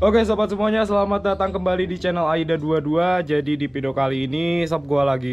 Oke sobat semuanya selamat datang kembali di channel Aida 22 Jadi di video kali ini sob gua lagi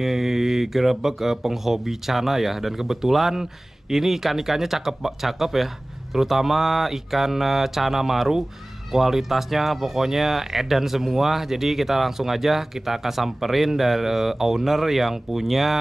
gerebek uh, penghobi cana ya. Dan kebetulan ini ikan-ikannya cakep cakep ya. Terutama ikan uh, cana maru. Kualitasnya pokoknya edan semua. Jadi kita langsung aja kita akan samperin dari uh, owner yang punya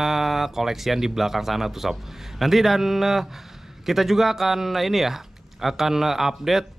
koleksian di belakang sana tuh sob Nanti dan uh, kita juga akan ini ya Akan uh, update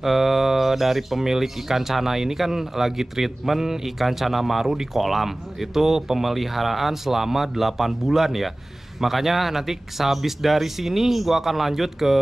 eh, dari pemilik ikan cana ini kan lagi treatment ikan cana maru di kolam. Itu pemeliharaan selama 8 bulan ya. Makanya nanti sehabis dari sini gua akan lanjut ke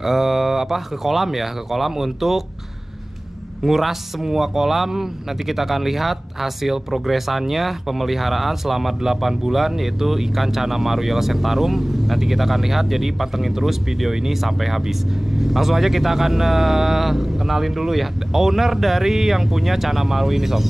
eh, apa ke kolam ya. Ke kolam untuk nguras semua kolam nanti kita akan lihat hasil progresannya pemeliharaan selama 8 bulan yaitu ikan cana maru yellow centarum nanti kita akan lihat jadi pantengin terus video ini sampai habis. Langsung aja kita akan uh, kenalin dulu ya. Owner dari yang punya cana maru ini sob.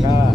Enggak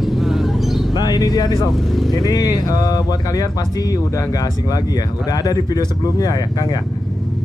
nah ini dia nih sob. Ini uh, buat kalian pasti udah nggak asing lagi ya. Udah ada di video sebelumnya ya Kang ya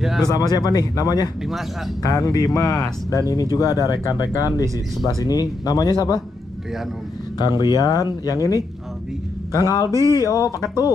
Ya. Bersama siapa nih namanya? Dimas ah. Kang Dimas dan ini juga ada rekan-rekan di sebelah sini. Namanya siapa? Rian Om. Kang Rian. Yang ini? Albi. Kang Albi. Oh, Pak Ketu.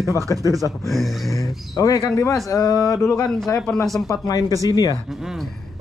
ini Pak Ketu. sob. Oke, Kang Dimas, eh, dulu kan saya pernah sempat main ke sini ya.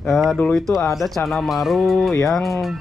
Eh, dulu itu ada cana maru yang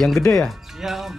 yang gede ya. Ya om.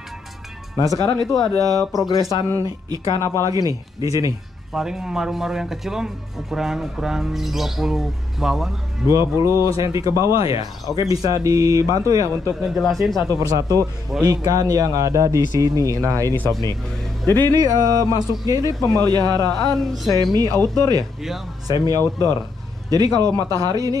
Nah, sekarang itu ada progresan ikan apa lagi nih di sini? Paling maru-maru yang kecil om ukuran ukuran 20 bawah. lah. 20 cm ke bawah ya. Oke, bisa dibantu ya untuk ngejelasin satu persatu Boleh, ikan yang ada di sini. Nah, ini sob nih. Jadi ini eh, masuknya ini pemeliharaan semi outdoor ya? Iya. Semi outdoor. Jadi kalau matahari ini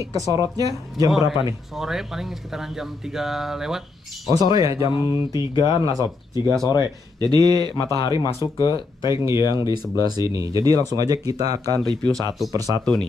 kesorotnya jam Sore. berapa nih? Sore paling sekitaran jam 3 lewat. Oh, sore ya, jam 3 lah sob. 3 sore. Jadi matahari masuk ke tank yang di sebelah sini. Jadi langsung aja kita akan review satu persatu nih.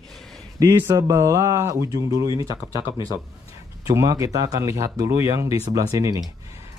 Di sebelah ujung dulu ini cakep-cakep nih sob. Cuma kita akan lihat dulu yang di sebelah sini nih.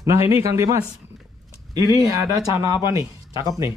Nah ini Kang Dimas, ini ada cana apa nih? Cakep nih.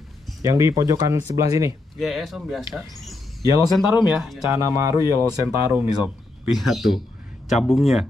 Yang di pojokan sebelah sini. GS om biasa. Yellow Centarum ya, Iya. cana maru Yellow Centarum nih sob. Lihat tuh, cabungnya.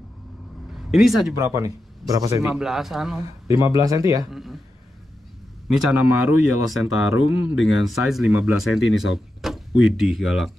Ini saja berapa nih? Berapa senti? 15-an om. 15 cm ya? Mm-mm. Ini cana maru Yellow Centarum dengan size 15 cm nih sob. Widih galak.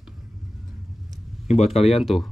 Ini buat kalian tuh.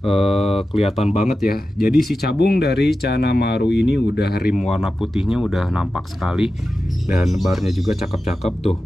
eh kelihatan banget ya. Jadi si cabung dari cana maru ini udah rim warna putihnya udah nampak sekali dan barnya juga cakep-cakep tuh.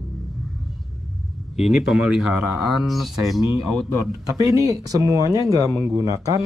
Ini pemeliharaan semi outdoor. Tapi ini semuanya nggak menggunakan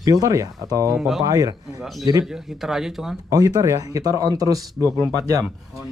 filter ya atau Enggak, pompa Om. air. Enggak, gitu Jadi aja. heater aja cuman. Oh heater ya, heater on terus 24 jam. On.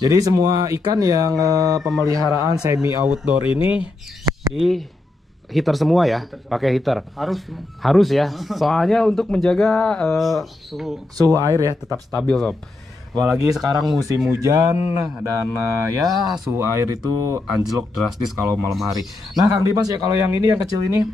Jadi semua ikan yang eh, pemeliharaan semi outdoor ini di heater semua ya, pakai heater. Harus. Harus ya, soalnya untuk menjaga eh, suhu. suhu air ya tetap stabil sob. Apalagi sekarang musim hujan dan eh, ya suhu air itu anjlok drastis kalau malam hari. Nah Kang Dimas ya kalau yang ini yang kecil ini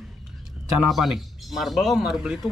cana apa nih? Marble marble itu.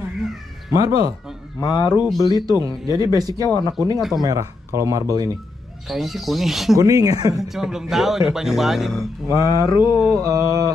Marble, maru belitung. Jadi basicnya warna kuning atau merah kalau marble ini? Kayaknya sih kuning. Kuning. Cuma belum tahu nyoba-nyoba aja. Maru eh,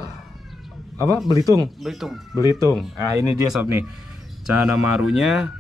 apa? Belitung. Belitung. Belitung. Nah, ini dia sob nih. Cana marunya.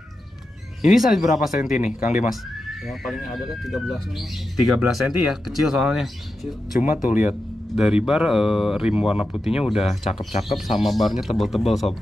Ini size berapa senti nih, Kang Dimas? Ya paling ada kan 13 nya. 13 senti ya, kecil soalnya. Kecil. Cuma tuh lihat dari bar eh, rim warna putihnya udah cakep-cakep sama barnya tebel-tebel sob.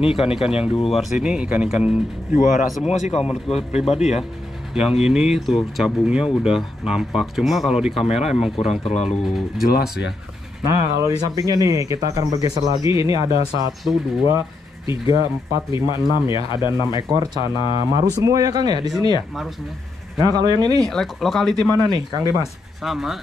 Ini ikan-ikan yang di luar sini ikan-ikan juara semua sih kalau menurut gue pribadi ya. Yang ini tuh cabungnya udah nampak. Cuma kalau di kamera emang kurang terlalu jelas ya. Nah kalau di sampingnya nih kita akan bergeser lagi. Ini ada satu, dua, tiga, empat, lima, enam ya. Ada enam ekor cana maru semua ya Kang ya di sini ya. Maru semua. Nah kalau yang ini lo- lokality mana nih Kang Dimas? Sama.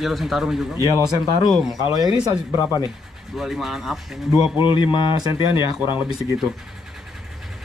Yellow Centarum juga. Yellow Centarum. Kalau yang ini berapa nih? 25-an up kayaknya. 25 sentian ya, kurang lebih segitu.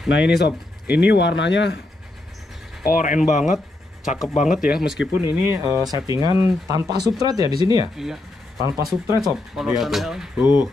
Nah, ini sob. Ini warnanya oranye banget, cakep banget ya meskipun ini eh, settingan tanpa substrate ya di sini ya. Iya. Tanpa substrate sob. Lihat tuh. Tuh,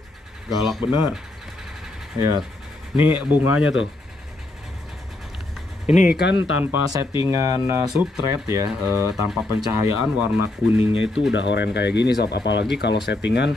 galak bener. Ya. Ini bunganya tuh. Ini kan tanpa settingan uh, substrate ya, eh, tanpa pencahayaan warna kuningnya itu udah oranye kayak gini sob. Apalagi kalau settingan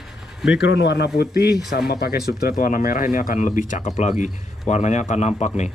background warna putih sama pakai substrate warna merah ini akan lebih cakep lagi warnanya akan nampak nih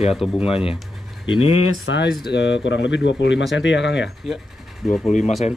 ya tuh bunganya ini size eh, kurang lebih 25 cm ya Kang ya Iya. 25 cm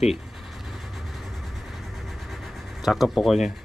cakep pokoknya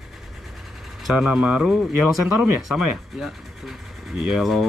Cana Maru Yellow Centarum ya sama ya Iya. betul. Yellow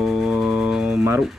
Maru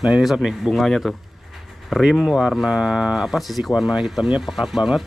nah ini sob nih bunganya tuh rim warna apa sisik warna hitamnya pekat banget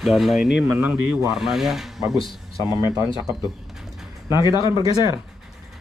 dan nah, ini menang di warnanya bagus sama mentalnya cakep tuh nah kita akan bergeser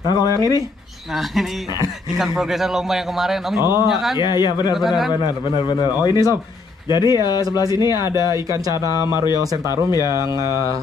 nah kalau yang ini Nah ini ikan progresan lomba yang kemarin Om Oh, punya kan? iya iya benar benar kan? benar benar benar. Oh, ini sob. Jadi eh, sebelah sini ada ikan cana Maruyo Centarum yang eh,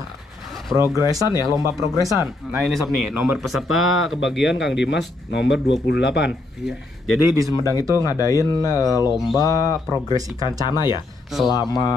progresan ya, lomba progresan. Nah, ini sob nih, nomor peserta kebagian Kang Dimas nomor 28. Iya. Jadi di Sumedang itu ngadain eh, lomba progres ikan cana ya. Selama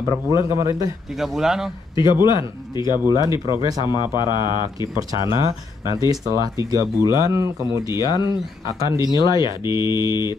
berapa bulan kemarin teh? Tiga bulan Om. Tiga bulan, tiga bulan diprogres sama para kiper Cana. Nanti setelah tiga bulan kemudian akan dinilai ya di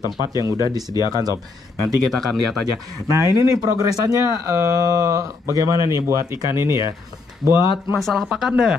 tempat yang udah disediakan sob. Nanti kita akan lihat aja. Nah ini nih progresannya eh, bagaimana nih buat ikan ini ya? Buat masalah pakan dah.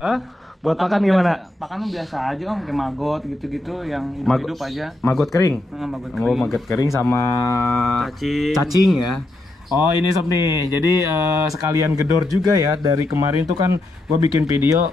Hah? Buat pakan gimana? Biasa, pakan biasa aja Om, kayak maggot gitu-gitu yang Mag- hidup-hidup aja. Maggot kering. Nah, maggot Oh, kering. maggot kering sama Cacing. cacing ya. Oh ini sob nih, jadi eh, sekalian gedor juga ya dari kemarin tuh kan gue bikin video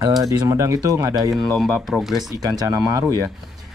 eh, di Sumedang itu ngadain lomba progres ikan cana maru ya.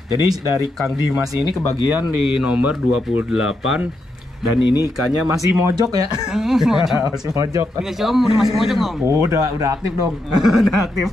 Jadi dari Kang Dimas ini kebagian di nomor 28 dan ini ikannya masih mojok ya. Masih mojok. Iya Om, udah masih mojok Om. Udah, udah aktif dong. udah aktif.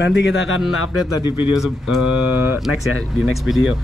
Nanti kita akan update lah di video eh, next ya, di next video.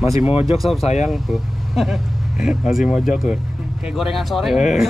Masih mojok sob sayang tuh. Masih mojok tuh. Kayak gorengan sore Eh.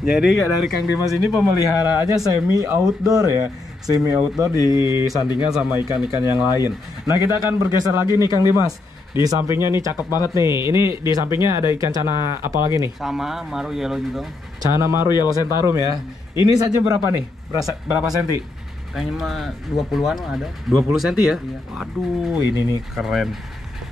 Jadi kayak dari Kang Dimas ini pemeliharaannya semi outdoor ya. Semi outdoor disandingkan sama ikan-ikan yang lain. Nah, kita akan bergeser lagi nih Kang Dimas. Di sampingnya nih cakep banget nih. Ini di sampingnya ada ikan cana apa lagi nih? Sama maru yellow juga. Cana Maru Yellow Centarum ya. Ini saja berapa nih? Berasa, berapa senti? Kayaknya mah 20-an mah ada. 20 senti ya? Iya. Waduh, ini nih keren.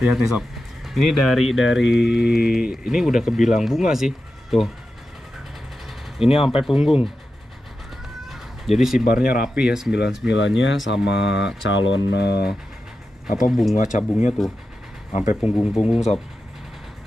Lihat nih sob. Ini dari dari ini udah kebilang bunga sih. Tuh. Ini sampai punggung. Jadi sibarnya rapi ya 99-nya sama calon eh, apa bunga cabungnya tuh. Sampai punggung-punggung sob.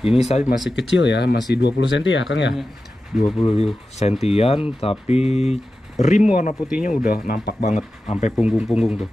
Ini saya masih kecil ya, masih 20 cm ya, Kang ya? Iya. 20 sentian tapi rim warna putihnya udah nampak banget sampai punggung-punggung tuh.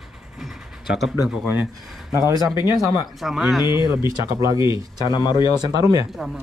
Cakep dah pokoknya. Nah, kalau di sampingnya sama. Sama. Ini lebih cakep lagi. Cana Maru Yellow Centarum ya? Sama.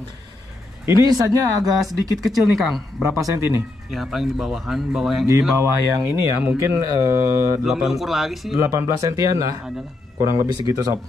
Ini saja agak sedikit kecil nih, Kang. Berapa senti nih? Ya paling di bawahan, bawah yang Di ini bawah yang ini ya, mungkin eh, belum 8 diukur lagi sih. 18 sentian lah. Kurang lebih segitu, sob.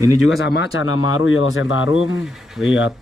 Ini juga sama Cana Maru Yellow Centarum. Lihat.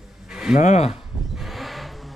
Nah,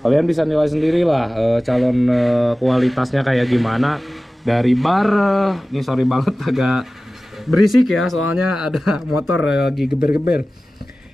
kalian bisa nilai sendiri lah eh, calon eh, kualitasnya kayak gimana dari bar eh, ini sorry banget agak berisik ya soalnya ada motor lagi geber-geber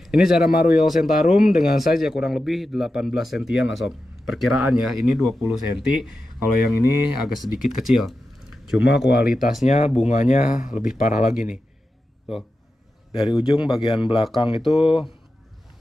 ini cara Maru Yellow Centarum dengan size ya kurang lebih 18 sentian lah sob perkiraan ya ini 20 cm kalau yang ini agak sedikit kecil cuma kualitasnya bunganya lebih parah lagi nih dari ujung bagian belakang itu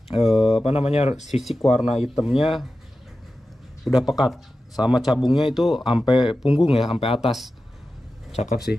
eh, apa namanya sisik warna hitamnya udah pekat sama cabungnya itu sampai punggung ya sampai atas cakep sih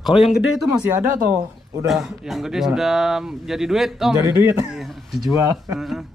kalau yang gede itu masih ada atau udah Yang gede sudah jadi duit Om. jadi duit Iya. dijual.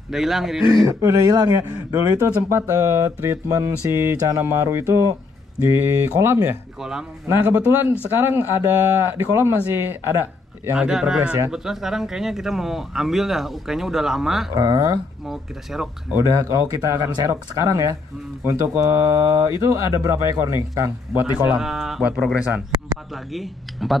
Udah hilang jadi duit. udah hilang ya dulu itu sempat eh, treatment si Cana Maru itu di kolam ya Di kolam. nah kebetulan sekarang ada di kolam masih ada yang lagi Ada, progres nah, ya Kebetulan sekarang kayaknya kita mau ambil dah. Kayaknya udah lama Ah, mau kita serok. udah oh kita akan serok sekarang ya Hmm. untuk eh, itu ada berapa ekor nih Kang buat di Ada- kolam buat progresan Empat lagi, empat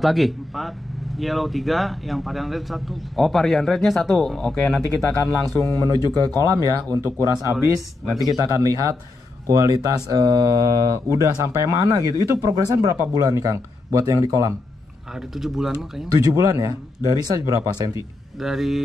lagi empat yellow tiga, yang varian red satu. Oh varian rednya satu. Oke nanti kita akan langsung menuju ke kolam ya untuk kuras abis. Nanti kita akan lihat kualitas eh, udah sampai mana gitu. Itu progresan berapa bulan nih Kang? Buat yang di kolam? Ada tujuh bulan mah kayaknya. 7 bulan ya. Dari size berapa senti? Dari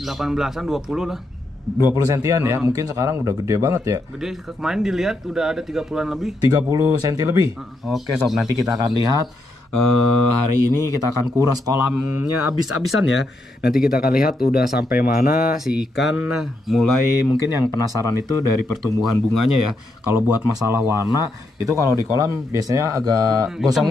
18-an 20 lah. 20 sentian ya. Mungkin sekarang udah gede banget ya. Gede kemarin dilihat udah ada 30-an lebih. 30 senti lebih. Oke sob, nanti kita akan lihat eh, hari ini kita akan kuras kolamnya abis-abisan ya. Nanti kita akan lihat udah sampai mana si ikan. Mulai mungkin yang penasaran itu dari pertumbuhan bunganya ya. Kalau buat masalah warna itu kalau di kolam biasanya agak gosong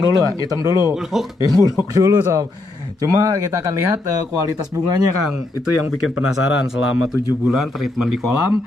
dulu ya, hitam dulu. Ya, buluk dulu sob. Cuma kita akan lihat eh, kualitas bunganya Kang. Itu yang bikin penasaran selama tujuh bulan treatment di kolam.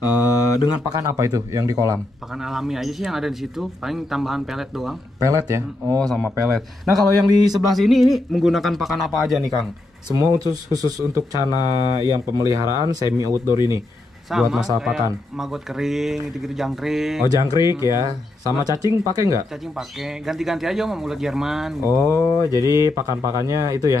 Eh, dengan pakan apa itu yang di kolam? Pakan alami aja sih yang ada di situ, paling tambahan pelet doang. Pelet ya? Oh, sama pelet. Nah, kalau yang di sebelah sini ini menggunakan pakan apa aja nih, Kang? Semua khusus khusus untuk cana yang pemeliharaan semi outdoor ini. buat masalah pakan. Magot kering, gitu-gitu jangkrik. Oh, jangkrik ya. Sama cacing pakai nggak? Cacing pakai, ganti-ganti aja sama ulat Jerman. Oh, jadi pakan-pakannya itu ya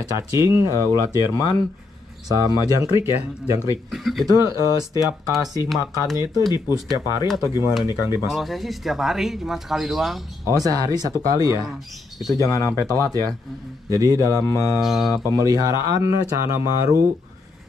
cacing, eh, ulat Jerman, sama jangkrik ya, jangkrik. Itu eh, setiap kasih makannya itu dipus setiap hari atau gimana nih, Kang Dimas? Kalau saya sih setiap hari, cuma sekali doang. Oh, sehari satu kali ya. Itu jangan sampai telat ya. Jadi dalam eh, pemeliharaan cana maru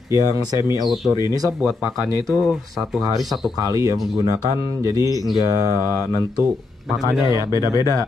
yang semi outdoor ini sob buat pakannya itu satu hari satu kali ya menggunakan jadi nggak nentu pakannya ya beda-beda.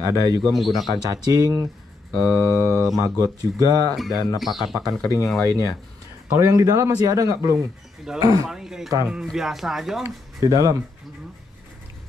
Ada juga menggunakan cacing, eh, maggot juga dan pakan-pakan kering yang lainnya. Kalau yang di dalam masih ada nggak belum? Di dalam paling kayak ikan Kang. biasa aja om. Di dalam.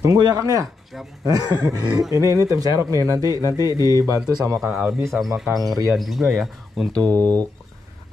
Tunggu ya Kang ya. ini ini tim serok nih nanti nanti dibantu sama Kang Albi sama Kang Rian juga ya untuk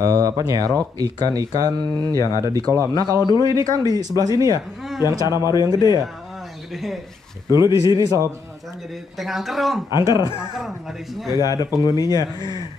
eh, apa nyerok ikan-ikan yang ada di kolam. Nah kalau dulu ini Kang di sebelah sini ya, yang cana maru yang gede ya. Ah, yang gede. Dulu di sini sob Ah, Sekarang jadi tengah angker om. angker. Angker nggak ada isinya. Gak ada penghuninya.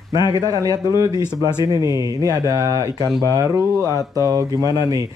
Nah kita akan lihat dulu di sebelah sini nih. Ini ada ikan baru atau gimana nih?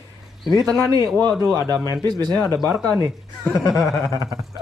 Ini tengah nih, waduh ada mantis biasanya ada barca nih.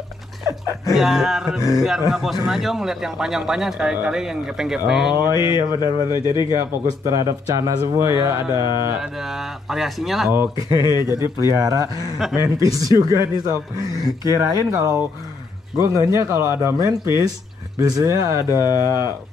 Biar biar nggak bosan aja om lihat yang panjang-panjang sekali-kali yang gepeng-gepeng. Oh iya benar-benar. Jadi nggak fokus terhadap cana semua ya. Ada. Biar ada variasinya lah. Oke, jadi pelihara mantis juga nih sob. Kirain kalau gue ngenya kalau ada mantis biasanya ada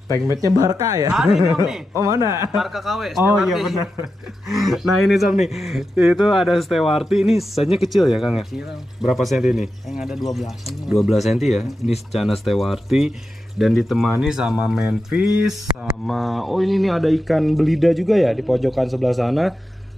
tankmate-nya Barca ya. Ada ini, Om, nih. Oh mana? Barca KW. Oh iya benar. Nah ini sob nih, itu ada stewarti. Ini saja kecil ya Kang ya? Kecil. Berapa senti nih? Yang ada 12-an. 12 cm ya. Ini cana stewarti dan ditemani sama manfish sama oh ini nih ada ikan belida juga ya di pojokan sebelah sana.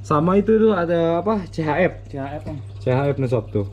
Sama itu tuh ada apa? CHF. CHF om. CHF nih sob tuh.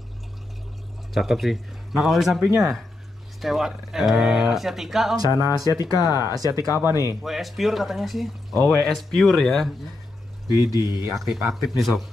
Cakep sih. Nah, kalau di sampingnya Stewart eh, Eh, Asiatica om. Cana Asiatica. Asiatica apa nih? WS Pure katanya sih. Oh, WS Pure ya. Widih, aktif-aktif nih sob.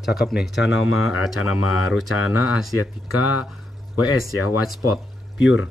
Cakep nih, Cana ma ah, Cana Maru, Cana Asiatica WS ya, white spot, pure.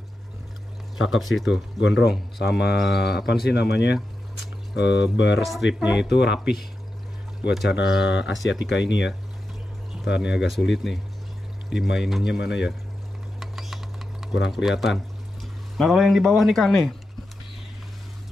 Cakep sih itu, gondrong sama apa sih namanya? Eh, bar stripnya itu rapih buat Cana Asiatica ini ya. Ntar nih agak sulit nih. Dimaininnya mana ya? Kurang kelihatan. Nah, kalau yang di bawah nih Kang nih.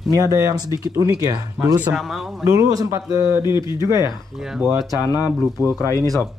Ini ada yang sedikit unik ya. Masih dulu sem- sama, Om. dulu sempat eh, di review juga ya. Iya. Buat cana blue pulcra ini sob.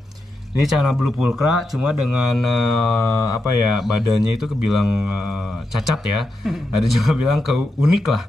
Ini cana blue pulcra cuma dengan eh, apa ya badannya itu kebilang eh, cacat ya. ada juga bilang ke unik lah.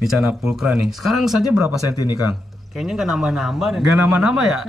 Ini cana pulcra nih. Sekarang saja berapa senti nih Kang? Kayaknya nggak nambah-nambah dan Gak nama-nama ya?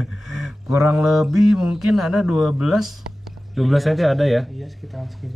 Kurang lebih mungkin ada 12 12 cm ada ya. Iya sekitar segitu.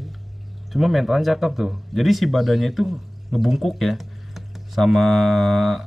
Cuma mentalnya cakep tuh. Jadi si badannya itu ngebungkuk ya. Sama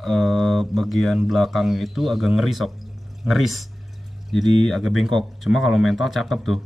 eh, bagian belakang itu agak ngeris sok. Ngeris. Jadi agak bengkok. Cuma kalau mental cakep tuh.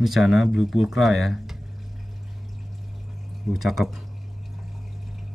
Ini cana blue pulcra ya. Lu cakep.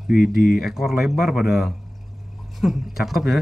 Wih di ekor lebar padahal. cakep ya.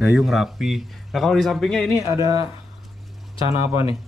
Dayung rapi. Nah kalau di sampingnya ini ada cana apa nih?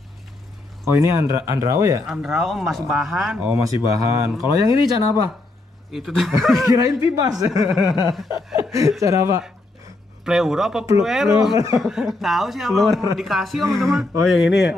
Oh ini Andra Andrawa ya? Andra om masih bahan. Oh masih bahan. Kalau yang ini cana apa? Itu tuh Kirain pipas. cana apa? Pleuro apa Pluero? Tahu sih apa dikasih om itu mah. Oh yang ini ya?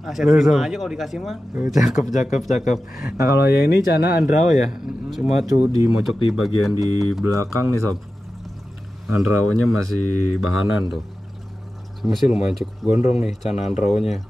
Aset Betul. terima aja kalau dikasih mah. Cakep cakep cakep. Nah kalau yang ini cana Andrawa ya? Cuma tuh di mojok di bagian di belakang nih sob. Andrawanya masih bahanan tuh. Masih lumayan cukup gondrong nih cana Andrawanya.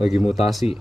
Lagi mutasi.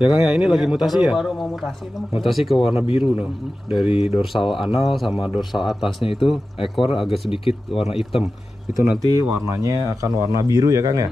Ya Kang ya ini lagi mutasi ya? Baru mau mutasi itu mutasi ke warna biru no dari dorsal anal sama dorsal atasnya itu ekor agak sedikit warna hitam itu nanti warnanya akan warna biru ya kang ya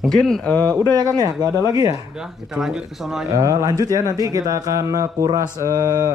Mungkin eh, udah ya Kang ya, nggak ada lagi ya? Udah, kita lanjut ke sono aja. Eh, lanjut ya nanti kita akan eh, kuras eh,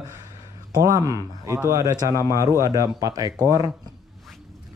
kolam. Itu ada cana maru ada empat ekor.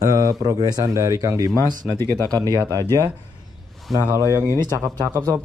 Eh, progresan dari Kang Dimas. Nanti kita akan lihat aja. Nah kalau yang ini cakep-cakep sob.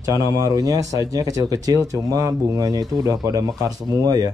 Cana marunya size-nya kecil-kecil, cuma bunganya itu udah pada mekar semua ya.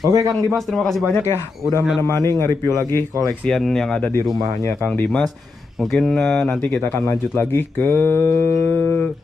Oke Kang Dimas, terima kasih banyak ya udah menemani nge-review lagi koleksian yang ada di rumahnya Kang Dimas. Mungkin eh, nanti kita akan lanjut lagi ke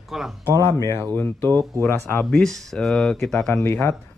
Kolam. kolam ya untuk kuras abis eh, kita akan lihat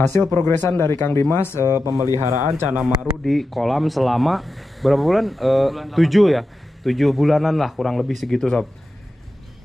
hasil progresan dari Kang Dimas eh, pemeliharaan cana maru di kolam selama berapa bulan? Eh, tujuh ya, tujuh bulanan lah kurang lebih segitu sob.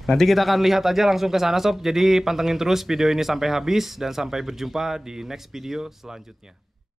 Nanti kita akan lihat aja langsung ke sana sob. Jadi pantengin terus video ini sampai habis dan sampai berjumpa di next video selanjutnya.